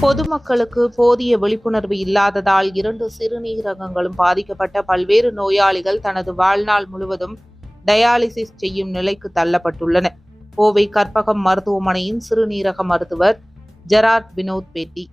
பொதுமக்களுக்கு போதிய விழிப்புணர்வு இல்லாததால் இரண்டு சிறுநீரகங்களும் பாதிக்கப்பட்ட பல்வேறு நோயாளிகள் தனது வாழ்நாள் முழுவதும் டயாலிசிஸ் செய்யும் நிலைக்கு தள்ளப்பட்டுள்ளனர் கோவை கற்பகம் மருத்துவமனையின் சிறுநீரக மருத்துவர் ஜெரார்ட் வினோத் பேட்டி.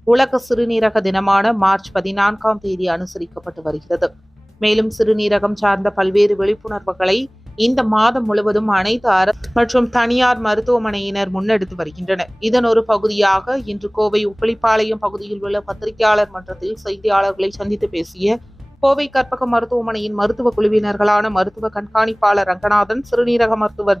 உலக சிறுநீரக தினமான மார்ச் பதினான்காம் தேதி அனுசரிக்கப்பட்டு வருகிறது. மேலும் சிறுநீரகம் சார்ந்த பல்வேறு விழிப்புணர்வுகளை இந்த மாதம் முழுவதும் அனைத்து அரசு மற்றும் தனியார் மருத்துவமனையினர் முன்னெடுத்து வருகின்றனர். இதன் ஒரு பகுதியாக இன்று கோவை உப்பளிப்பாளையம் பகுதியில் உள்ள பத்திரிகையாளர் மன்றத்தில் செய்தியாளர்களை சந்தித்து பேசிய கோவை கற்பக மருத்துவமனையின் மருத்துவ குழுவினர்களான மருத்துவ கண்காணிப்பாளர் ரங்கநாதன் சிறுநீரக மருத்துவர்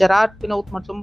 ஜெராட் வினோத் மற்றும்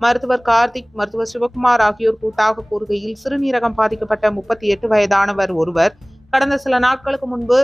மருத்துவர் கார்த்திக் மருத்துவர் சிவகுமார் ஆகியோர் கூட்டாக கூறுகையில் சிறுநீரகம் பாதிக்கப்பட்ட முப்பத்தி எட்டு வயதானவர் ஒருவர் கடந்த சில நாட்களுக்கு முன்பு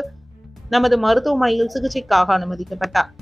நமது மருத்துவமனையில் சிகிச்சைக்காக அனுமதிக்கப்பட்டார்.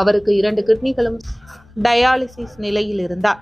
அவருக்கு இரண்டு கிட்னிகளும் டயாலிசிஸ் நிலையில் இருந்தார்.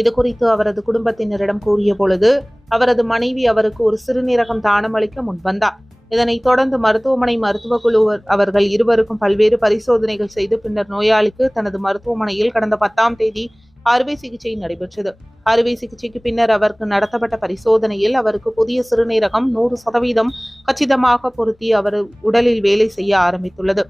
இது குறித்து அவரது குடும்பத்தினரிடம் கூறிய பொழுது அவரது மனைவி அவருக்கு ஒரு சிறுநீரகம் தானமளிக்க முன்வந்தார் இதனைத் தொடர்ந்து மருத்துவமனை மருத்துவ குழு அவர்கள் இருவருக்கும் பல்வேறு பரிசோதனைகள் செய்து பின்னர் நோயாளிக்கு தனது மருத்துவமனையில் கடந்த பத்தாம் தேதி அறுவை சிகிச்சை நடைபெற்றது. அறுவை சிகிச்சைக்கு பின்னர் அவருக்கு நடத்தப்பட்ட பரிசோதனையில் அவருக்கு புதிய சிறுநீரகம் நூறு சதவீதம் கச்சிதமாக பொருத்தி அவர் உடலில் வேலை செய்ய ஆரம்பித்துள்ளது.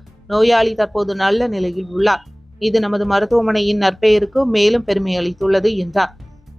நோயாளி தற்போது நல்ல நிலையில் உள்ளார். இது நமது மருத்துவமனையின் நற்பெயருக்கு மேலும் பெருமை அளித்துள்ளது என்றார்.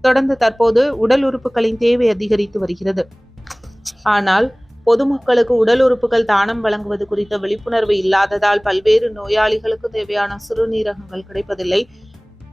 தொடர்ந்து தற்போது உடல் உறுப்புகளின் தேவை அதிகரித்து வருகிறது. ஆனால் பொதுமக்களுக்கு உடல் உறுப்புகள் தானம் வழங்குவது குறித்த விழிப்புணர்வு இல்லாததால் பல்வேறு நோயாளிகளுக்கு தேவையான சிறுநீரகங்கள் கிடைப்பதில்லை.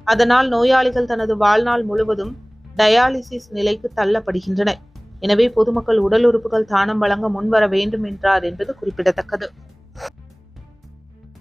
அதனால் நோயாளிகள் தனது வாழ்நாள் முழுவதும் டயாலிசிஸ் நிலைக்கு தள்ளப்படுகின்றனர் எனவே பொதுமக்கள் உடல் உறுப்புகள் தானம் வழங்க முன்வர வேண்டும் என்றார் என்பது குறிப்பிடத்தக்கது.